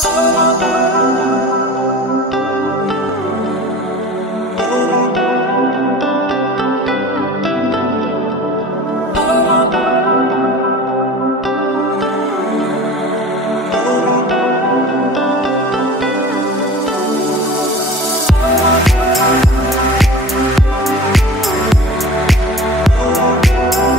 Summer.